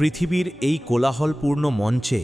পৃথিবীর এই কোলাহলপূর্ণ মঞ্চে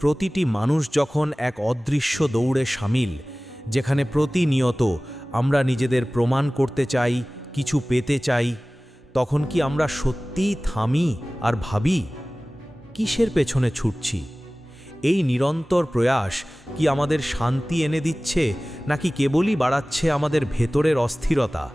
প্রতিটি মানুষ যখন এক অদৃশ্য দৌড়ে সামিল, যেখানে প্রতিনিয়ত আমরা নিজেদের প্রমাণ করতে চাই, কিছু পেতে চাই, তখন কি আমরা সত্যিই থামি আর ভাবি, কিসের পেছনে ছুটছি? এই নিরন্তর প্রয়াস কি আমাদের শান্তি এনে দিচ্ছে, নাকি কেবলই বাড়াচ্ছে আমাদের ভেতরের অস্থিরতা?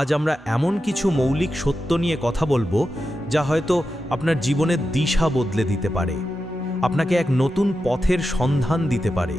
আজ আমরা এমন কিছু মৌলিক সত্য নিয়ে কথা বলব যা হয়তো আপনার জীবনের দিশা বদলে দিতে পারে। আপনাকে এক নতুন পথের সন্ধান দিতে পারে।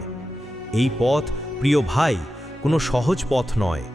এই পথ, প্রিয় ভাই, কোনো সহজ পথ নয়,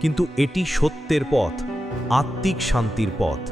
কিন্তু এটি সত্যের পথ, আত্মিক শান্তির পথ।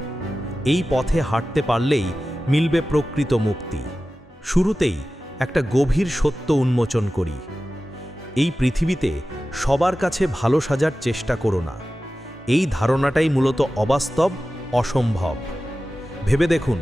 এই পথে হাঁটতে পারলেই মিলবে প্রকৃত মুক্তি। শুরুতেই একটা গভীর সত্য উন্মোচন করি। এই পৃথিবীতে সবার কাছে ভালো সাজার চেষ্টা করো না। এই ধারণাটাই মূলত অবাস্তব, অসম্ভব। ভেবে দেখুন,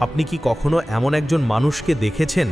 আপনি কি কখনো এমন একজন মানুষকে দেখেছেন,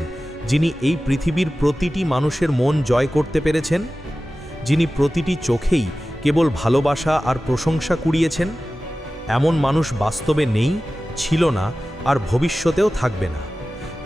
যিনি এই পৃথিবীর প্রতিটি মানুষের মন জয় করতে পেরেছেন? যিনি প্রতিটি চোখেই কেবল ভালোবাসা আর প্রশংসা কুড়িয়েছেন? এমন মানুষ বাস্তবে নেই, ছিল না, আর ভবিষ্যতেও থাকবে না।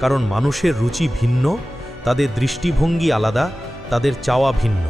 কারণ মানুষের রুচি ভিন্ন, তাদের দৃষ্টিভঙ্গি আলাদা, তাদের চাওয়া ভিন্ন।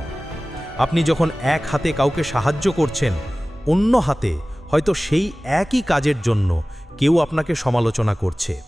আপনি যখন এক হাতে কাউকে সাহায্য করছেন, অন্য হাতে হয়তো সেই একই কাজের জন্য কেউ আপনাকে সমালোচনা করছে।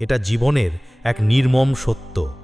এটা জীবনের এক নির্মম সত্য।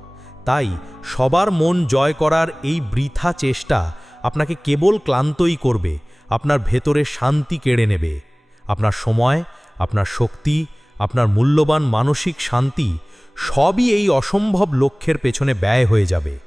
তাই সবার মন জয় করার এই বৃথা চেষ্টা আপনাকে কেবল ক্লান্তই করবে, আপনার ভেতরে শান্তি কেড়ে নেবে। আপনার সময়, আপনার শক্তি, আপনার মূল্যবান মানসিক শান্তি সবই এই অসম্ভব লক্ষ্যের পেছনে ব্যয় হয়ে যাবে।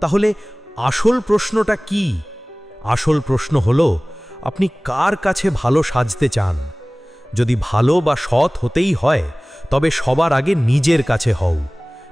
তাহলে আসল প্রশ্নটা কি? আসল প্রশ্ন হলো আপনি কার কাছে ভালো সাজতে চান? যদি ভালো বা সৎ হতেই হয়, তবে সবার আগে নিজের কাছে হও।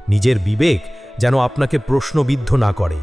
নিজের বিবেক যেন আপনাকে প্রশ্নবিদ্ধ না করে।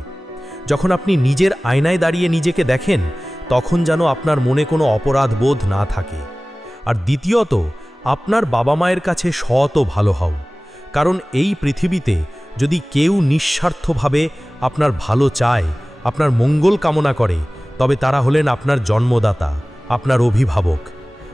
যখন আপনি নিজের আয়নায় দাঁড়িয়ে নিজেকে দেখেন, তখন যেন আপনার মনে কোনো অপরাধ বোধ না থাকে। আর দ্বিতীয়ত, আপনার বাবা মায়ের কাছে সৎ ও ভালো হও। কারণ এই পৃথিবীতে যদি কেউ নিঃস্বার্থভাবে আপনার ভালো চায়, আপনার মঙ্গল কামনা করে তবে তারা হলেন আপনার জন্মদাতা, আপনার অভিভাবক।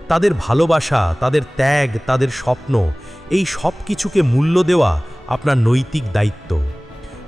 তাদের ভালোবাসা, তাদের ত্যাগ, তাদের স্বপ্ন, এই সব কিছুকে মূল্য দেওয়া আপনার নৈতিক দায়িত্ব।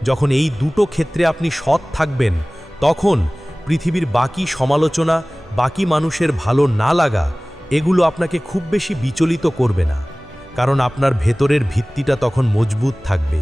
যখন এই দুটো ক্ষেত্রে আপনি সৎ থাকবেন, তখন পৃথিবীর বাকি সমালোচনা, বাকি মানুষের ভালো না লাগা, এগুলো আপনাকে খুব বেশি বিচলিত করবে না। কারণ আপনার ভেতরের ভিত্তিটা তখন মজবুত থাকবে।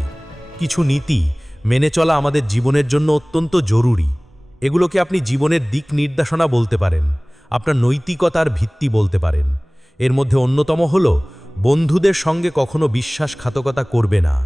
কিছু নীতি মেনে চলা আমাদের জীবনের জন্য অত্যন্ত জরুরি। এগুলোকে আপনি জীবনের দিক নির্দেশনা বলতে পারেন, আপনার নৈতিকতার ভিত্তি বলতে পারেন। এর মধ্যে অন্যতম হল, বন্ধুদের সঙ্গে কখনো বিশ্বাসঘাতকতা করবে না।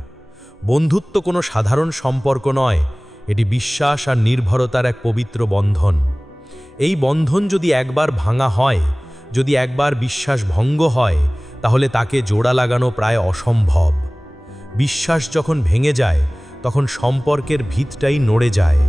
বন্ধুত্ব কোনো সাধারণ সম্পর্ক নয়, এটি বিশ্বাস আর নির্ভরতার এক পবিত্র বন্ধন। এই বন্ধন যদি একবার ভাঙা হয়, যদি একবার বিশ্বাস ভঙ্গ হয়, তাহলে তাকে জোড়া লাগানো প্রায় অসম্ভব। বিশ্বাস যখন ভেঙে যায়, তখন সম্পর্কের ভিতটাই নড়ে যায়।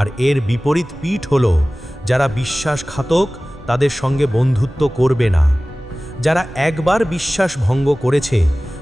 আর এর বিপরীত পিঠ হল, যারা বিশ্বাসঘাতক তাদের সঙ্গে বন্ধুত্ব করবে না। যারা একবার বিশ্বাস ভঙ্গ করেছে,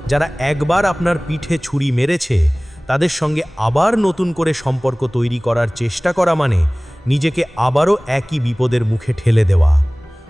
যারা একবার আপনার পিঠে ছুরি মেরেছে, তাদের সঙ্গে আবার নতুন করে সম্পর্ক তৈরি করার চেষ্টা করা মানে নিজেকে আবারও একই বিপদের মুখে ঠেলে দেওয়া।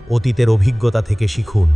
অতীতের অভিজ্ঞতা থেকে শিখুন।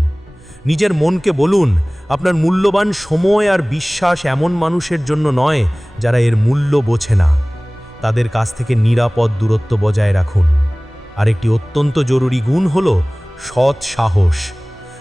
নিজের মনকে বলুন, আপনার মূল্যবান সময় আর বিশ্বাস এমন মানুষের জন্য নয় যারা এর মূল্য বোঝে না। তাদের কাছ থেকে নিরাপদ দূরত্ব বজায় রাখুন। আর একটি অত্যন্ত জরুরি গুণ হল সৎ সাহস।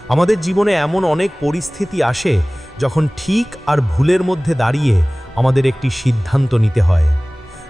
আমাদের জীবনে এমন অনেক পরিস্থিতি আসে যখন ঠিক আর ভুলের মধ্যে দাঁড়িয়ে আমাদের একটি সিদ্ধান্ত নিতে হয়।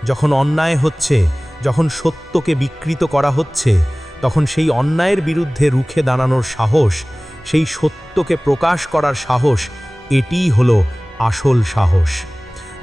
যখন অন্যায় হচ্ছে, যখন সত্যকে বিকৃত করা হচ্ছে, তখন সেই অন্যায়ের বিরুদ্ধে রুখে দাঁড়ানোর সাহস, সেই সত্যকে প্রকাশ করার সাহস, এটিই হলো আসল সাহস।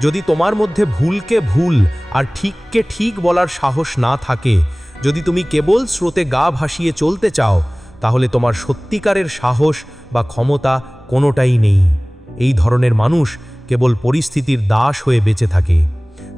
যদি তোমার মধ্যে ভুলকে ভুল আর ঠিককে ঠিক বলার সাহস না থাকে, যদি তুমি কেবল স্রোতে গা ভাসিয়ে চলতে চাও, তাহলে তোমার সত্যিকারের সাহস বা ক্ষমতা কোনোটাই নেই। এই ধরনের মানুষ কেবল পরিস্থিতির দাস হয়ে বেঁচে থাকে।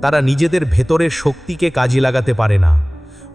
তারা নিজেদের ভেতরের শক্তিকে কাজে লাগাতে পারে না।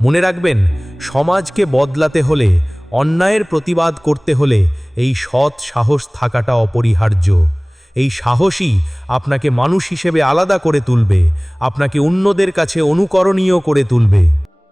মনে রাখবেন, সমাজকে বদলাতে হলে, অন্যায়ের প্রতিবাদ করতে হলে এই সৎ সাহস থাকাটা অপরিহার্য। এই সাহসই আপনাকে মানুষ হিসেবে আলাদা করে তুলবে, আপনাকে অন্যদের কাছে অনুকরণীয় করে তুলবে।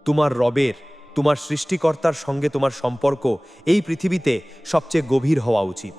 তোমার রবের, তোমার সৃষ্টিকর্তার সঙ্গে তোমার সম্পর্ক এই পৃথিবীতে সবচেয়ে গভীর হওয়া উচিত।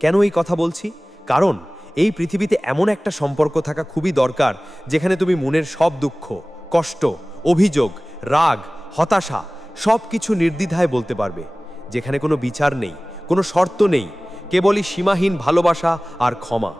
কেন এই কথা বলছি? কারণ এই পৃথিবীতে এমন একটা সম্পর্ক থাকা খুবই দরকার, যেখানে তুমি মনের সব দুঃখ, কষ্ট, অভিযোগ, রাগ, হতাশা সব কিছু নির্দ্বিধায় বলতে পারবে। যেখানে কোনো বিচার নেই, কোনো শর্ত নেই কেবলই সীমাহীন ভালোবাসা আর ক্ষমা।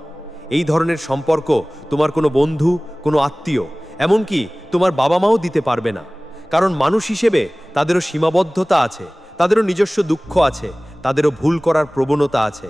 এই ধরনের সম্পর্ক তোমার কোনো বন্ধু, কোনো আত্মীয়, এমনকি তোমার বাবা মাও দিতে পারবে না। কারণ মানুষ হিসেবে তাদেরও সীমাবদ্ধতা আছে, তাদেরও নিজস্ব দুঃখ আছে, তাদেরও ভুল করার প্রবণতা আছে।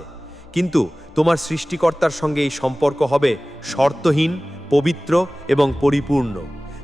কিন্তু তোমার সৃষ্টিকর্তার সঙ্গে এই সম্পর্ক হবে শর্তহীন, পবিত্র এবং পরিপূর্ণ।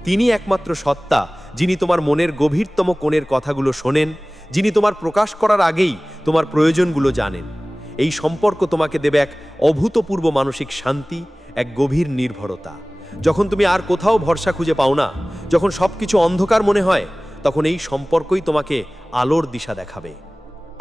তিনি একমাত্র সত্তা, যিনি তোমার মনের গভীরতম কোণের কথাগুলো শোনেন, যিনি তোমার প্রকাশ করার আগেই তোমার প্রয়োজনগুলো জানেন। এই সম্পর্ক তোমাকে দেবে এক অভূতপূর্ব মানসিক শান্তি, এক গভীর নির্ভরতা। যখন তুমি আর কোথাও ভরসা খুঁজে পাও না, যখন সব কিছু অন্ধকার মনে হয়, তখন এই সম্পর্কই তোমাকে আলোর দিশা দেখাবে।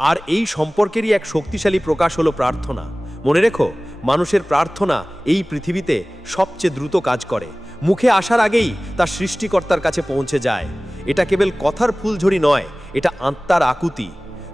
আর এই সম্পর্কেরই এক শক্তিশালী প্রকাশ হলো প্রার্থনা। মনে রেখো, মানুষের প্রার্থনা এই পৃথিবীতে সবচেয়ে দ্রুত কাজ করে। মুখে আসার আগেই তার সৃষ্টিকর্তার কাছে পৌঁছে যায়। এটা কেবল কথার ফুলঝড়ি নয়, এটা আত্মার আকুতি।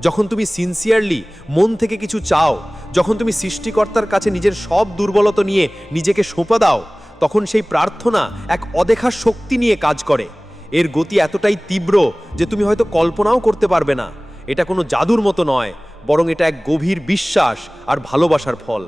যখন তুমি সিনসিয়ারলি মন থেকে কিছু চাও, যখন তুমি সৃষ্টিকর্তার কাছে নিজের সব দুর্বলতা নিয়ে নিজেকে সোঁপা দাও, তখন সেই প্রার্থনা এক অদেখা শক্তি নিয়ে কাজ করে। এর গতি এতটাই তীব্র যে তুমি হয়তো কল্পনাও করতে পারবে না। এটা কোনো জাদুর মতো নয়, বরং এটা এক গভীর বিশ্বাস আর ভালোবাসার ফল।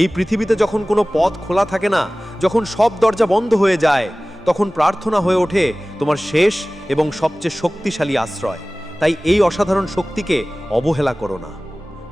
এই পৃথিবীতে যখন কোনো পথ খোলা থাকে না, যখন সব দরজা বন্ধ হয়ে যায়, তখন প্রার্থনা হয়ে ওঠে তোমার শেষ এবং সবচেয়ে শক্তিশালী আশ্রয়। তাই এই অসাধারণ শক্তিকে অবহেলা করো না।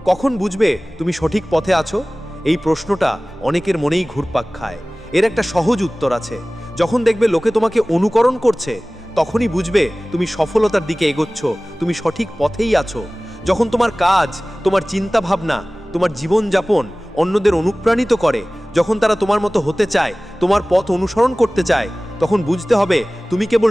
কখন বুঝবে তুমি সঠিক পথে আছো? এই প্রশ্নটা অনেকের মনেই ঘুরপাক খায়। এর একটা সহজ উত্তর আছে। যখন দেখবে লোকে তোমাকে অনুকরণ করছে, তখনই বুঝবে তুমি সফলতার দিকে এগোচ্ছ, তুমি সঠিক পথেই আছো। যখন তোমার কাজ, তোমার চিন্তা ভাবনা তোমার জীবনযাপন অন্যদের অনুপ্রাণিত করে, যখন তারা তোমার মতো হতে চায়, তোমার পথ অনুসরণ করতে চায়, তখন বুঝতে হবে তুমি কেবল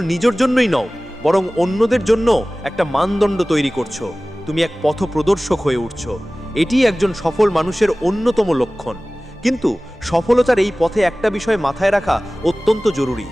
নিজের জন্যই নও। বরং অন্যদের জন্য একটা মানদণ্ড তৈরি করছ। তুমি এক পথ প্রদর্শক হয়ে উঠছো। এটি একজন সফল মানুষের অন্যতম লক্ষণ। কিন্তু সফলতার এই পথে একটা বিষয় মাথায় রাখা অত্যন্ত জরুরি।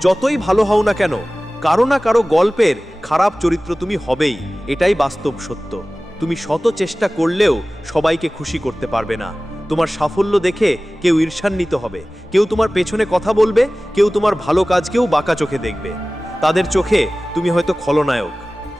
যতই ভালো হও না কেন, কারও না কারও গল্পের খারাপ চরিত্র তুমি হবেই। এটাই বাস্তব সত্য। তুমি শত চেষ্টা করলেও সবাইকে খুশি করতে পারবে না। তোমার সাফল্য দেখে কেউ ঈর্ষান্বিত হবে। কেউ তোমার পেছনে কথা বলবে, কেউ তোমার ভালো কাজকেও বাঁকা চোখে দেখবে। তাদের চোখে তুমি হয়তো খলনায়ক।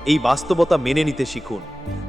এই বাস্তবতা মেনে নিতে শিখুন।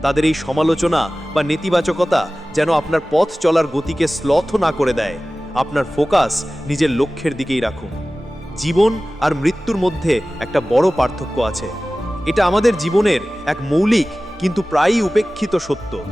তাদের এই সমালোচনা বা নেতিবাচকতা যেন আপনার পথ চলার গতিকে স্লথ না করে দেয়। আপনার ফোকাস নিজের লক্ষ্যের দিকেই রাখুন। জীবন আর মৃত্যুর মধ্যে একটা বড় পার্থক্য আছে। এটা আমাদের জীবনের এক মৌলিক কিন্তু প্রায়ই উপেক্ষিত সত্য।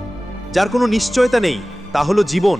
যার কোনো নিশ্চয়তা নেই, তা হলো জীবন।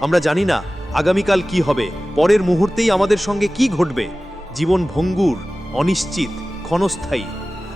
আমরা জানি না আগামীকাল কি হবে, পরের মুহূর্তেই আমাদের সঙ্গে কি ঘটবে। জীবন ভঙ্গুর অনিশ্চিত, ক্ষণস্থায়ী।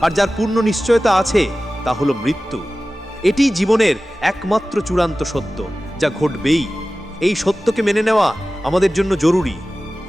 আর যার পূর্ণ নিশ্চয়তা আছে, তা হলো মৃত্যু। এটি জীবনের একমাত্র চূড়ান্ত সত্য, যা ঘটবেই। এই সত্যকে মেনে নেওয়া আমাদের জন্য জরুরি।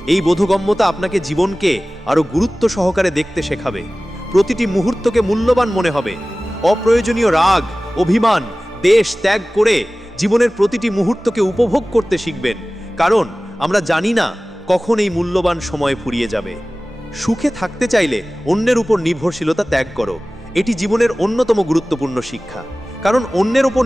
এই বোধগম্যতা আপনাকে জীবনকে আরও গুরুত্ব সহকারে দেখতে শেখাবে। প্রতিটি মুহূর্তকে মূল্যবান মনে হবে। অপ্রয়োজনীয় রাগ, অভিমান, দেশ ত্যাগ করে জীবনের প্রতিটি মুহূর্তকে উপভোগ করতে শিখবেন। কারণ আমরা জানি না কখন এই মূল্যবান সময় ফুরিয়ে যাবে। সুখে থাকতে চাইলে অন্যের উপর নির্ভরশীলতা ত্যাগ করো। এটি জীবনের অন্যতম গুরুত্বপূর্ণ শিক্ষা। কারণ অন্যের উপর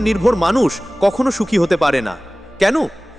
নির্ভর মানুষ কখনো সুখী হতে পারে না। কেন?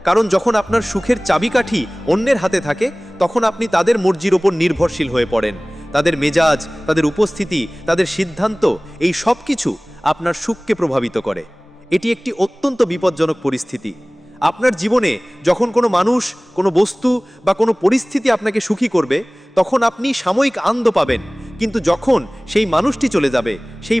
কারণ যখন আপনার সুখের চাবিকাঠি অন্যের হাতে থাকে, তখন আপনি তাদের মর্জির ওপর নির্ভরশীল হয়ে পড়েন। তাদের মেজাজ, তাদের উপস্থিতি, তাদের সিদ্ধান্ত, এই সব কিছু আপনার সুখকে প্রভাবিত করে। এটি একটি অত্যন্ত বিপজ্জনক পরিস্থিতি। আপনার জীবনে যখন কোনো মানুষ, কোনো বস্তু বা কোনো পরিস্থিতি আপনাকে সুখী করবে তখন আপনি সাময়িক আনন্দ পাবেন। কিন্তু যখন সেই মানুষটি চলে যাবে, সেই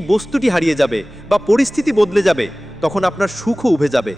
বস্তুটি হারিয়ে যাবে বা পরিস্থিতি বদলে যাবে, তখন আপনার সুখও উভে যাবে।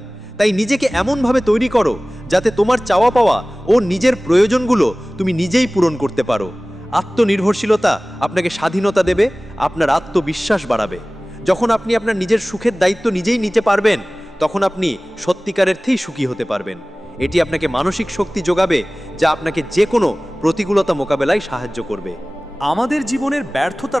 তাই নিজেকে এমনভাবে তৈরি করো যাতে তোমার চাওয়া পাওয়া ও নিজের প্রয়োজনগুলো তুমি নিজেই পূরণ করতে পারো। আত্মনির্ভরশীলতা আপনাকে স্বাধীনতা দেবে, আপনার আত্মবিশ্বাস বাড়াবে। যখন আপনি আপনার নিজের সুখের দায়িত্ব নিজেই নিতে পারবেন, তখন আপনি সত্যিকারের থেকেই সুখী হতে পারবেন। এটি আপনাকে মানসিক শক্তি যোগাবে যা আপনাকে যে কোনো প্রতিকূলতা মোকাবেলায় সাহায্য করবে। আমাদের জীবনের ব্যর্থতার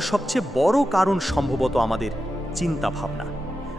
সবচেয়ে বড় কারণ সম্ভবত আমাদের চিন্তা ভাবনা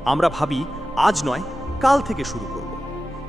আমরা ভাবি, আজ নয়, কাল থেকে শুরু করব।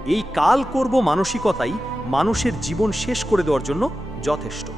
এই কাল করব মানসিকতাই মানুষের জীবন শেষ করে দেওয়ার জন্য যথেষ্ট।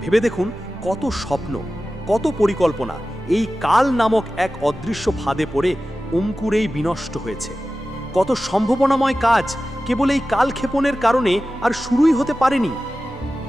ভেবে দেখুন, কত স্বপ্ন, কত পরিকল্পনা এই কাল নামক এক অদৃশ্য ফাঁদে পড়ে অঙ্কুরেই বিনষ্ট হয়েছে। কত সম্ভাবনাময় কাজ কেবল এই কাল ক্ষেপণের কারণে আর শুরুই হতে পারেনি।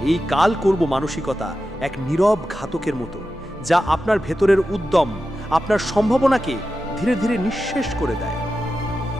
এই কাল করব মানসিকতা এক নীরব ঘাতকের মতো, যা আপনার ভেতরের উদ্যম, আপনার সম্ভাবনাকে ধীরে ধীরে নিঃশেষ করে দেয়।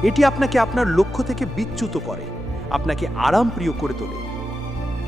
এটি আপনাকে আপনার লক্ষ্য থেকে বিচ্যুত করে, আপনাকে আরাম প্রিয় করে তোলে।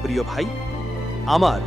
প্রিয় ভাই, আমার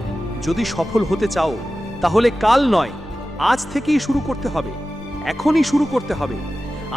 যদি সফল হতে চাও, তাহলে কাল নয়, আজ থেকেই শুরু করতে হবে, এখনই শুরু করতে হবে।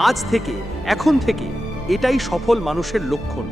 আজ থেকে, এখন থেকে এটাই সফল মানুষের লক্ষণ।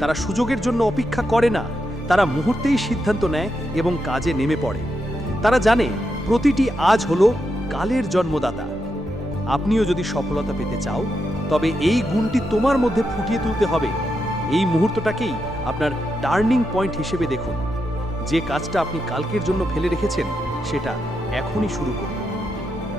তারা সুযোগের জন্য অপেক্ষা করে না, তারা মুহূর্তেই সিদ্ধান্ত নেয় এবং কাজে নেমে পড়ে। তারা জানে, প্রতিটি আজ হলো কালের জন্মদাতা। আপনিও যদি সফলতা পেতে চাও, তবে এই গুণটি তোমার মধ্যে ফুটিয়ে তুলতে হবে। এই মুহূর্তটাকেই আপনার টার্নিং পয়েন্ট হিসেবে দেখুন। যে কাজটা আপনি কালকের জন্য ফেলে রেখেছেন, সেটা এখনই শুরু করুন।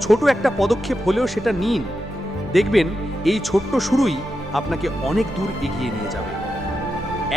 ছোট একটা পদক্ষেপ হলেও সেটা নিন। দেখবেন, এই ছোট্ট শুরুই আপনাকে অনেক দূর এগিয়ে নিয়ে যাবে।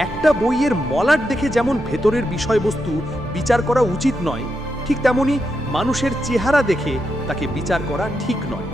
একটা বইয়ের মলাট দেখে যেমন ভেতরের বিষয়বস্তু বিচার করা উচিত নয়, ঠিক তেমনি মানুষের চেহারা দেখে তাকে বিচার করা ঠিক নয়।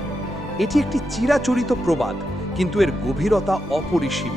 এটি একটি চিরাচরিত প্রবাদ, কিন্তু এর গভীরতা অপরিসীম।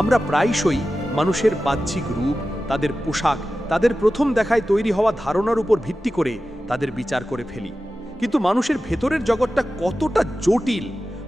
আমরা প্রায়শই মানুষের বাহ্যিক রূপ, তাদের পোশাক, তাদের প্রথম দেখায় তৈরি হওয়া ধারণার উপর ভিত্তি করে তাদের বিচার করে ফেলি। কিন্তু মানুষের ভেতরের জগৎটা কতটা জটিল,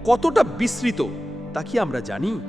কতটা বিস্তৃত তা কি আমরা জানি?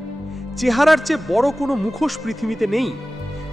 চেহারার চেয়ে বড় কোনো মুখোশ পৃথিবীতে নেই।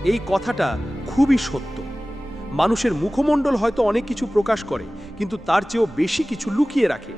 এই কথাটা খুবই সত্য। মানুষের মুখমণ্ডল হয়তো অনেক কিছু প্রকাশ করে, কিন্তু তার চেয়েও বেশি কিছু লুকিয়ে রাখে।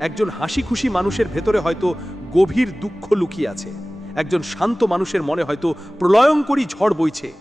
একজন হাসি খুশি মানুষের ভেতরে হয়তো গভীর দুঃখ লুকিয়ে আছে। একজন শান্ত মানুষের মনে হয়তো প্রলয়ঙ্করী ঝড় বইছে।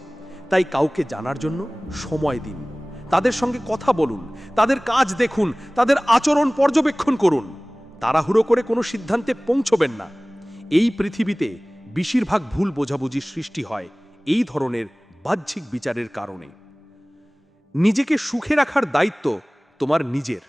তাই কাউকে জানার জন্য সময় দিন। তাদের সঙ্গে কথা বলুন। তাদের কাজ দেখুন। তাদের আচরণ পর্যবেক্ষণ করুন। তাড়াহুড়ো করে কোনো সিদ্ধান্তে পৌঁছবেন না। এই পৃথিবীতে বেশিরভাগ ভুল বোঝাবুঝি সৃষ্টি হয় এই ধরনের বাহ্যিক বিচারের কারণে। নিজেকে সুখে রাখার দায়িত্ব তোমার নিজের।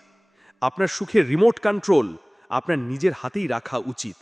আপনার সুখের রিমোট কন্ট্রোল আপনার নিজের হাতেই রাখা উচিত।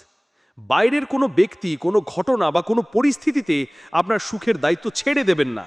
বাইরের কোনো ব্যক্তি, কোনো ঘটনা বা কোনো পরিস্থিতিতে আপনার সুখের দায়িত্ব ছেড়ে দেবেন না।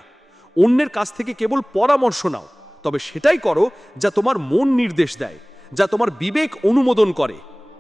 অন্যের কাছ থেকে কেবল পরামর্শ নাও। তবে সেটাই করো যা তোমার মন নির্দেশ দেয়, যা তোমার বিবেক অনুমোদন করে।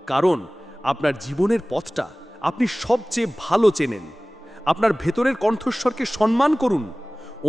কারণ আপনার জীবনের পথটা আপনি সবচেয়ে ভালো চেনেন। আপনার ভেতরের কণ্ঠস্বরকে সম্মান করুন।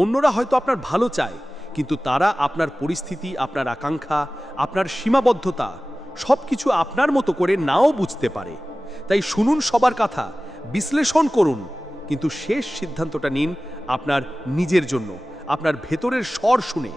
অন্যরা হয়তো আপনার ভালো চায়, কিন্তু তারা আপনার পরিস্থিতি, আপনার আকাঙ্ক্ষা, আপনার সীমাবদ্ধতা সব কিছু আপনার মতো করে নাও বুঝতে পারে। তাই শুনুন সবার কথা, বিশ্লেষণ করুন, কিন্তু শেষ সিদ্ধান্তটা নিন আপনার নিজের জন্য, আপনার ভেতরের স্বর শুনে।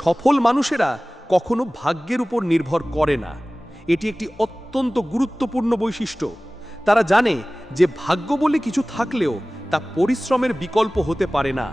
সফল মানুষেরা কখনো ভাগ্যের উপর নির্ভর করে না। এটি একটি অত্যন্ত গুরুত্বপূর্ণ বৈশিষ্ট্য। তারা জানে যে ভাগ্য বলে কিছু থাকলেও তা পরিশ্রমের বিকল্প হতে পারে না।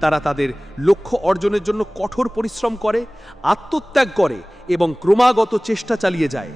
তারা তাদের লক্ষ্য অর্জনের জন্য কঠোর পরিশ্রম করে, আত্মত্যাগ করে এবং ক্রমাগত চেষ্টা চালিয়ে যায়।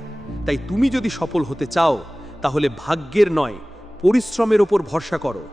তাই তুমি যদি সফল হতে চাও, তাহলে ভাগ্যের নয়, পরিশ্রমের ওপর ভরসা করো।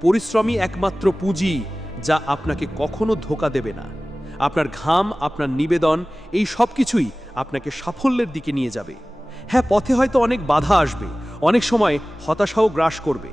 পরিশ্রমই একমাত্র পুঁজি যা আপনাকে কখনো ধোকা দেবে না। আপনার ঘাম, আপনার নিবেদন, এই সব কিছুই আপনাকে সাফল্যের দিকে নিয়ে যাবে। হ্যাঁ পথে হয়তো অনেক বাধা আসবে, অনেক সময় হতাশাও গ্রাস করবে।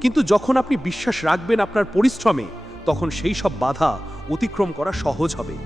কিন্তু যখন আপনি বিশ্বাস রাখবেন আপনার পরিশ্রমে, তখন সেই সব বাধা অতিক্রম করা সহজ হবে।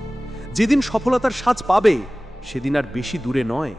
যেদিন সফলতার সাজ পাবে, সেদিন আর বেশি দূরে নয়।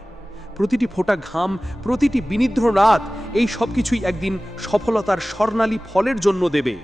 প্রতিটি ফোঁটা ঘাম, প্রতিটি বিনিদ্র রাত, এই সব কিছুই একদিন সফলতার স্বর্ণালী ফলের জন্য দেবে।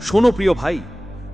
শোনো প্রিয় ভাই,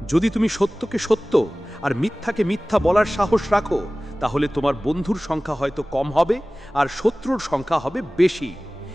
যদি তুমি সত্যকে সত্য আর মিথ্যাকে মিথ্যা বলার সাহস রাখো তাহলে তোমার বন্ধুর সংখ্যা হয়তো কম হবে আর শত্রুর সংখ্যা হবে বেশি।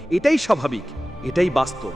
এটাই স্বাভাবিক, এটাই বাস্তব।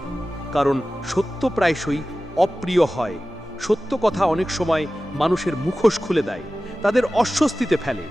কারণ সত্য প্রায়শই অপ্রিয় হয়। সত্য কথা অনেক সময় মানুষের মুখোশ খুলে দেয়, তাদের অস্বস্তিতে ফেলে।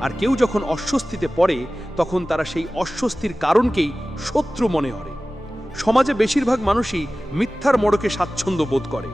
আর কেউ যখন অস্বস্তিতে পড়ে, তখন তারা সেই অস্বস্তির কারণকেই শত্রু মনে করে। সমাজে বেশিরভাগ মানুষই মিথ্যার মোড়কে স্বাচ্ছন্দ্য বোধ করে।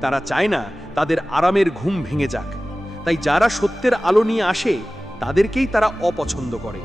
তারা চায় না তাদের আরামের ঘুম ভেঙে যাক। তাই যারা সত্যের আলো নিয়ে আসে, তাদেরকেই তারা অপছন্দ করে।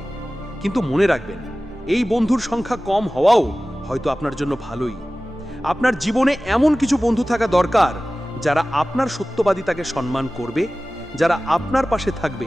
কিন্তু মনে রাখবেন, এই বন্ধুর সংখ্যা কম হওয়াও হয়তো আপনার জন্য ভালোই। আপনার জীবনে এমন কিছু বন্ধু থাকা দরকার, যারা আপনার সত্যবাদিতাকে সম্মান করবে, যারা আপনার পাশে থাকবে,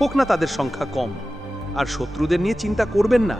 হোক না তাদের সংখ্যা কম। আর শত্রুদের নিয়ে চিন্তা করবেন না,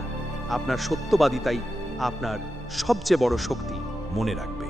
আপনার সত্যবাদিতাই আপনার সবচেয়ে বড় শক্তি। মনে রাখবে,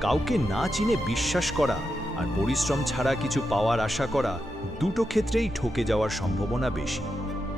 কাউকে না চিনে বিশ্বাস করা আর পরিশ্রম ছাড়া কিছু পাওয়ার আশা করা দুটো ক্ষেত্রেই ঠকে যাওয়ার সম্ভাবনা বেশি।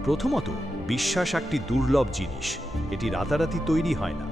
প্রথমত, বিশ্বাস একটি দুর্লভ জিনিস, এটি রাতারাতি তৈরি হয় না।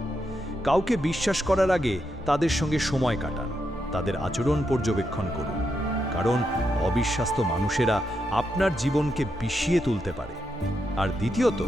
কাউকে বিশ্বাস করার আগে তাদের সঙ্গে সময় কাটান, তাদের আচরণ পর্যবেক্ষণ করুন। কারণ, অবিশ্বাস্ত মানুষেরা আপনার জীবনকে বিষিয়ে তুলতে পারে। আর দ্বিতীয়ত,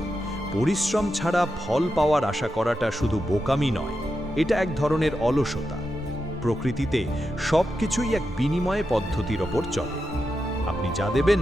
পরিশ্রম ছাড়া ফল পাওয়ার আশা করাটা শুধু বোকামি নয়, এটা এক ধরনের অলসতা। প্রকৃতিতে সব কিছুই এক বিনিময় পদ্ধতির ওপর চলে। আপনি যা দেবেন,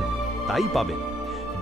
তাই পাবেন।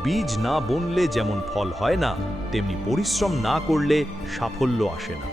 বীজ না বনলে যেমন ফল হয় না, তেমনি পরিশ্রম না করলে সাফল্য আসে না।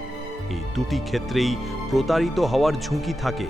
এই দুটি ক্ষেত্রেই প্রতারিত হওয়ার ঝুঁকি থাকে,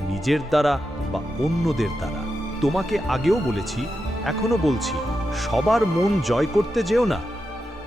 নিজের দ্বারা বা অন্যদের দ্বারা। তোমাকে আগেও বলেছি এখনও বলছি, সবার মন জয় করতে যেও না।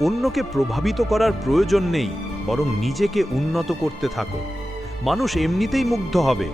অন্যকে প্রভাবিত করার প্রয়োজন নেই, বরং নিজেকে উন্নত করতে থাকো। মানুষ এমনিতেই মুগ্ধ হবে।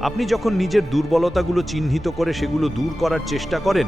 আপনি যখন নিজের দুর্বলতাগুলো চিহ্নিত করে সেগুলো দূর করার চেষ্টা করেন,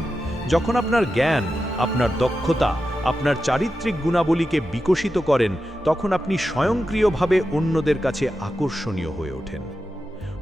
যখন আপনার জ্ঞান, আপনার দক্ষতা, আপনার চারিত্রিক গুণাবলীকে বিকশিত করেন, তখন আপনি স্বয়ংক্রিয়ভাবে অন্যদের কাছে আকর্ষণীয় হয়ে ওঠেন।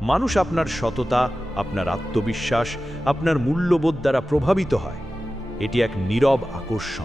মানুষ আপনার সততা, আপনার আত্মবিশ্বাস, আপনার মূল্যবোধ দ্বারা প্রভাবিত হয়। এটি এক নীরব আকর্ষণ।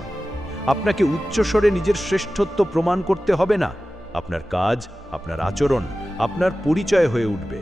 আপনাকে উচ্চস্বরে নিজের শ্রেষ্ঠত্ব প্রমাণ করতে হবে না। আপনার কাজ, আপনার আচরণ, আপনার পরিচয় হয়ে উঠবে।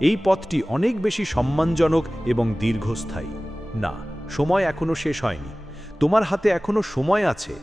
এই পথটি অনেক বেশি সম্মানজনক এবং দীর্ঘস্থায়ী। না, সময় এখনও শেষ হয়নি। তোমার হাতে এখনও সময় আছে।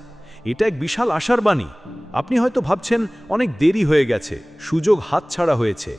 এটা এক বিশাল আশার বাণী। আপনি হয়তো ভাবছেন, অনেক দেরি হয়ে গেছে, সুযোগ হাতছাড়া হয়েছে।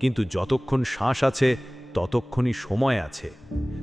কিন্তু যতক্ষণ শ্বাস আছে, ততক্ষণই সময় আছে।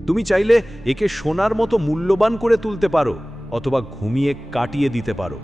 তুমি চাইলে একে সোনার মতো মূল্যবান করে তুলতে পারো, অথবা ঘুমিয়ে কাটিয়ে দিতে পারো।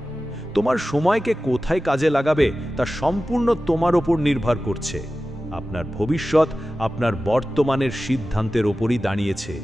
তোমার সময়কে কোথায় কাজে লাগাবে তা সম্পূর্ণ তোমার ওপর নির্ভর করছে। আপনার ভবিষ্যৎ আপনার বর্তমানের সিদ্ধান্তের ওপরই দাঁড়িয়েছে।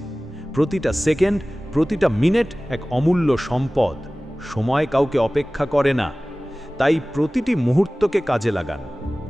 প্রতিটা সেকেন্ড, প্রতিটা মিনিট এক অমূল্য সম্পদ। সময় কাউকে অপেক্ষা করে না। তাই প্রতিটি মুহূর্তকে কাজে লাগান।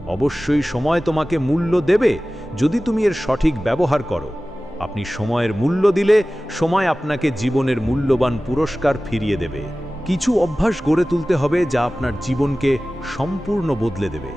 অবশ্যই সময় তোমাকে মূল্য দেবে যদি তুমি এর সঠিক ব্যবহার করো। আপনি সময়ের মূল্য দিলে সময় আপনাকে জীবনের মূল্যবান পুরস্কার ফিরিয়ে দেবে। কিছু অভ্যাস গড়ে তুলতে হবে যা আপনার জীবনকে সম্পূর্ণ বদলে দেবে।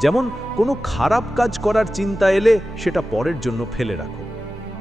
যেমন কোনো খারাপ কাজ করার চিন্তা এলে সেটা পরের জন্য ফেলে রাখো।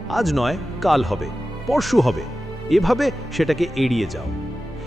আজ নয়, কাল হবে, পরশু হবে, এভাবে সেটাকে এড়িয়ে যাও।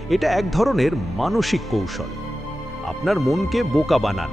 এটা এক ধরনের মানসিক কৌশল। আপনার মনকে বোকা বানান।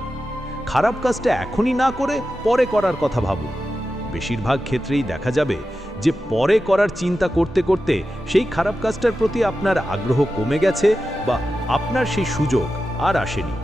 খারাপ কাজটা এখনই না করে পরে করার কথা ভাবুন। বেশিরভাগ ক্ষেত্রেই দেখা যাবে যে পরে করার চিন্তা করতে করতে সেই খারাপ কাজটার প্রতি আপনার আগ্রহ কমে গেছে বা আপনার সেই সুযোগ আর আসেনি।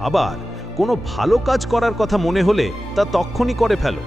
আবার কোনো ভালো কাজ করার কথা মনে হলে তা তক্ষণই করে ফেলো।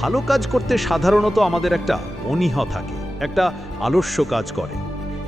ভালো কাজ করতে সাধারণত আমাদের একটা অনীহ থাকে, একটা আলস্য কাজ করে।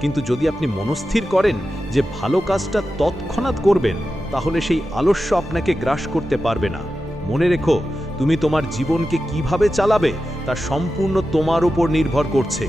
কিন্তু যদি আপনি মনস্থির করেন যে ভালো কাজটা তৎক্ষণাৎ করবেন, তাহলে সেই আলস্য আপনাকে গ্রাস করতে পারবে না। মনে রেখো তুমি তোমার জীবনকে কীভাবে চালাবে, তা সম্পূর্ণ তোমার উপর নির্ভর করছে,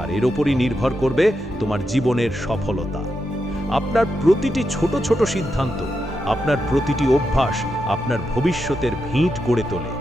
আর এর ওপরই নির্ভর করবে তোমার জীবনের সফলতা। আপনার প্রতিটি ছোট ছোট সিদ্ধান্ত, আপনার প্রতিটি অভ্যাস, আপনার ভবিষ্যতের ভিঁট গড়ে তোলে।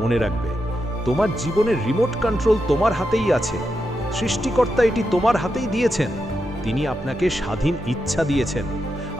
মনে রাখবে, তোমার জীবনের রিমোট কন্ট্রোল তোমার হাতেই আছে, সৃষ্টিকর্তা এটি তোমার হাতেই দিয়েছেন, তিনি আপনাকে স্বাধীন ইচ্ছা দিয়েছেন।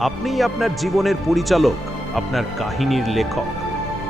আপনিই আপনার জীবনের পরিচালক, আপনার কাহিনীর লেখক।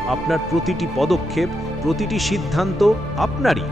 আপনার প্রতিটি পদক্ষেপ, প্রতিটি সিদ্ধান্ত আপনারই।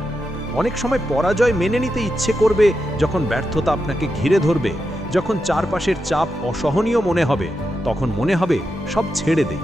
অনেক সময় পরাজয় মেনে নিতে ইচ্ছে করবে যখন ব্যর্থতা আপনাকে ঘিরে ধরবে, যখন চারপাশের চাপ অসহনীয় মনে হবে, তখন মনে হবে সব ছেড়ে দে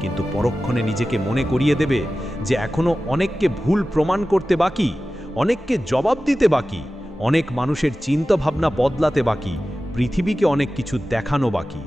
কিন্তু পরক্ষণে নিজেকে মনে করিয়ে দেবে যে এখনও অনেককে ভুল প্রমাণ করতে বাকি, অনেককে জবাব দিতে বাকি, অনেক মানুষের চিন্তাভাবনা বদলাতে বাকি, পৃথিবীকে অনেক কিছু দেখানো বাকি।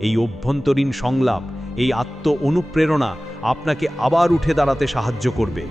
এই অভ্যন্তরীণ সংলাপ, এই আত্ম অনুপ্রেরণা আপনাকে আবার উঠে দাঁড়াতে সাহায্য করবে।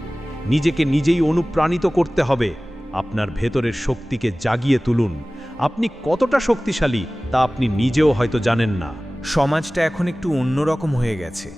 নিজেকে নিজেই অনুপ্রাণিত করতে হবে। আপনার ভেতরের শক্তিকে জাগিয়ে তুলুন। আপনি কতটা শক্তিশালী তা আপনি নিজেও হয়তো জানেন না। সমাজটা এখন একটু অন্যরকম হয়ে গেছে।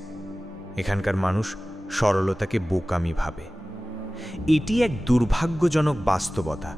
এখানকার মানুষ সরলতাকে বোকামি ভাবে। এটি এক দুর্ভাগ্যজনক বাস্তবতা।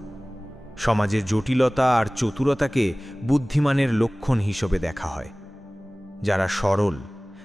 সমাজের জটিলতা আর চতুরতাকে বুদ্ধিমানের লক্ষণ হিসেবে দেখা হয়। যারা সরল,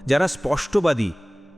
যারা স্পষ্টবাদী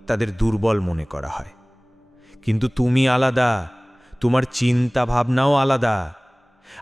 তাদের দুর্বল মনে করা হয়। কিন্তু তুমি আলাদা, তোমার চিন্তা ভাবনাও আলাদা।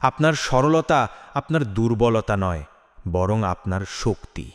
আপনার সরলতা আপনার দুর্বলতা নয়, বরং আপনার শক্তি।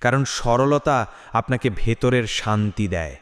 কারণ সরলতা আপনাকে ভেতরের শান্তি দেয়,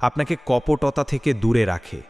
আপনাকে কপটতা থেকে দূরে রাখে।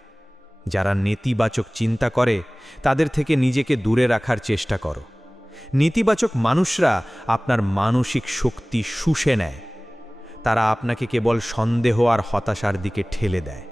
যারা নেতিবাচক চিন্তা করে, তাদের থেকে নিজেকে দূরে রাখার চেষ্টা করো। নেতিবাচক মানুষরা আপনার মানসিক শক্তি শুষে নেয়। তারা আপনাকে কেবল সন্দেহ আর হতাশার দিকে ঠেলে দেয়।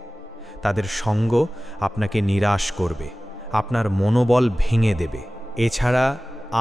তাদের সঙ্গ আপনাকে নিরাশ করবে, আপনার মনোবল ভেঙে দেবে। এছাড়া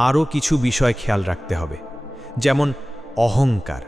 আরও কিছু বিষয় খেয়াল রাখতে হবে, যেমন অহংকার।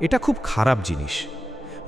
এটা খুব খারাপ জিনিস।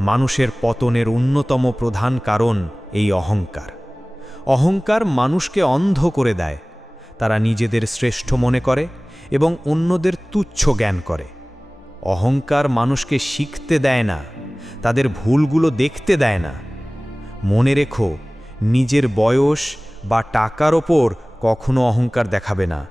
মানুষের পতনের অন্যতম প্রধান কারণ এই অহংকার। অহংকার মানুষকে অন্ধ করে দেয়, তারা নিজেদের শ্রেষ্ঠ মনে করে এবং অন্যদের তুচ্ছ জ্ঞান করে। অহংকার মানুষকে শিখতে দেয় না, তাদের ভুলগুলো দেখতে দেয় না। মনে রেখো, নিজের বয়স বা টাকার ওপর কখনো অহংকার দেখাবে না,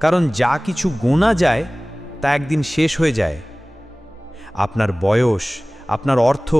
কারণ যা কিছু গোনা যায়, তা একদিন শেষ হয়ে যায়। আপনার বয়স, আপনার অর্থ,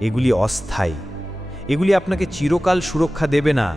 এগুলি অস্থায়ী। এগুলি আপনাকে চিরকাল সুরক্ষা দেবে না।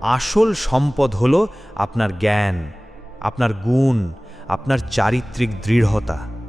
আসল সম্পদ হলো আপনার জ্ঞান, আপনার গুণ, আপনার চারিত্রিক দৃঢ়তা।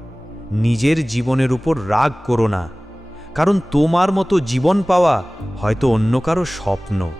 নিজের জীবনের উপর রাগ করো না। কারণ তোমার মতো জীবন পাওয়া হয়তো অন্য কারও স্বপ্ন।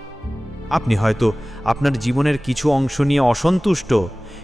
আপনি হয়তো আপনার জীবনের কিছু অংশ নিয়ে অসন্তুষ্ট,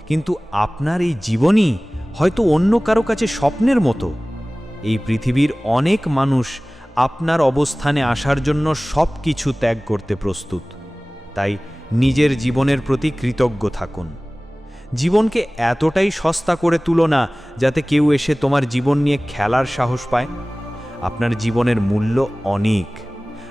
কিন্তু আপনার এই জীবনই হয়তো অন্য কারও কাছে স্বপ্নের মতো। এই পৃথিবীর অনেক মানুষ আপনার অবস্থানে আসার জন্য সব কিছু ত্যাগ করতে প্রস্তুত। তাই নিজের জীবনের প্রতি কৃতজ্ঞ থাকুন। জীবনকে এতটাই সস্তা করে তুলো না যাতে কেউ এসে তোমার জীবন নিয়ে খেলার সাহস পায়। আপনার জীবনের মূল্য অনেক।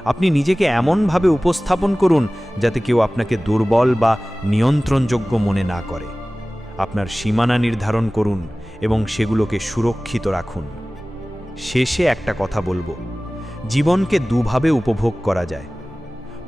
আপনি নিজেকে এমনভাবে উপস্থাপন করুন যাতে কেউ আপনাকে দুর্বল বা নিয়ন্ত্রণযোগ্য মনে না করে। আপনার সীমানা নির্ধারণ করুন এবং সেগুলোকে সুরক্ষিত রাখুন। শেষে একটা কথা বলব। জীবনকে দুভাবে উপভোগ করা যায়।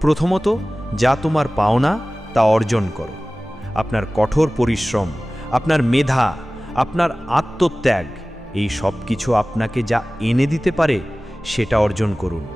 প্রথমত, যা তোমার পাওনা তা অর্জন করো। আপনার কঠোর পরিশ্রম, আপনার মেধা, আপনার আত্মত্যাগ, এই সব কিছু আপনাকে যা এনে দিতে পারে সেটা অর্জন করুন।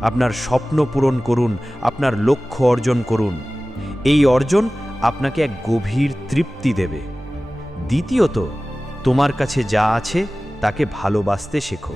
আপনার স্বপ্ন পূরণ করুন, আপনার লক্ষ্য অর্জন করুন। এই অর্জন আপনাকে এক গভীর তৃপ্তি দেবে। দ্বিতীয়ত, তোমার কাছে যা আছে তাকে ভালোবাসতে শেখো।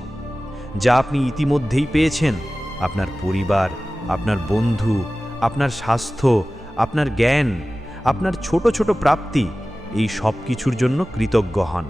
যা আপনি ইতিমধ্যেই পেয়েছেন, আপনার পরিবার, আপনার বন্ধু, আপনার স্বাস্থ্য, আপনার জ্ঞান আপনার ছোট ছোট প্রাপ্তি এই সব কিছুর জন্য কৃতজ্ঞ হন।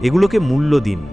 এগুলোকে মূল্য দিন।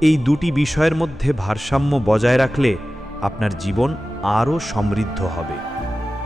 এই দুটি বিষয়ের মধ্যে ভারসাম্য বজায় রাখলে আপনার জীবন আরও সমৃদ্ধ হবে।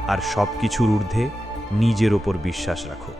আর সব কিছুর ঊর্ধ্বে নিজের ওপর বিশ্বাস রাখো।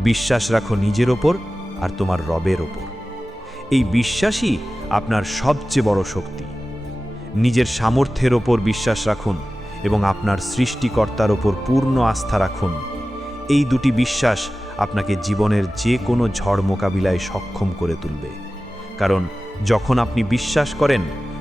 বিশ্বাস রাখো নিজের ওপর আর তোমার রবের ওপর। এই বিশ্বাসই আপনার সবচেয়ে বড় শক্তি। নিজের সামর্থ্যের ওপর বিশ্বাস রাখুন এবং আপনার সৃষ্টিকর্তার ওপর পূর্ণ আস্থা রাখুন। এই দুটি বিশ্বাস আপনাকে জীবনের যে কোনো ঝড় মোকাবিলায় সক্ষম করে তুলবে। কারণ যখন আপনি বিশ্বাস করেন,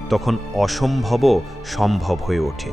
তখন অসম্ভবও সম্ভব হয়ে ওঠে।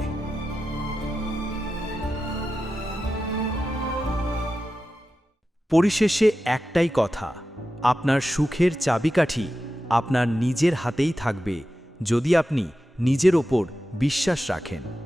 পরিশেষে একটাই কথা, আপনার সুখের চাবিকাঠি আপনার নিজের হাতেই থাকবে যদি আপনি নিজের ওপর বিশ্বাস রাখেন।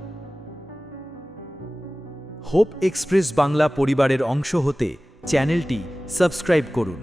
হোপ এক্সপ্রেস বাংলা পরিবারের অংশ হতে চ্যানেলটি সাবস্ক্রাইব করুন।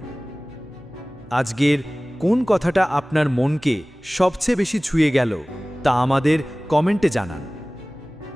আজকের কোন কথাটা আপনার মনকে সবচেয়ে বেশি ছুঁয়ে গেল তা আমাদের কমেন্টে জানান।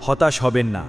হতাশ হবেন না,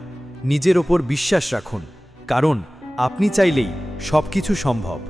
নিজের ওপর বিশ্বাস রাখুন, কারণ আপনি চাইলেই সব কিছু সম্ভব।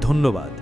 ধন্যবাদ।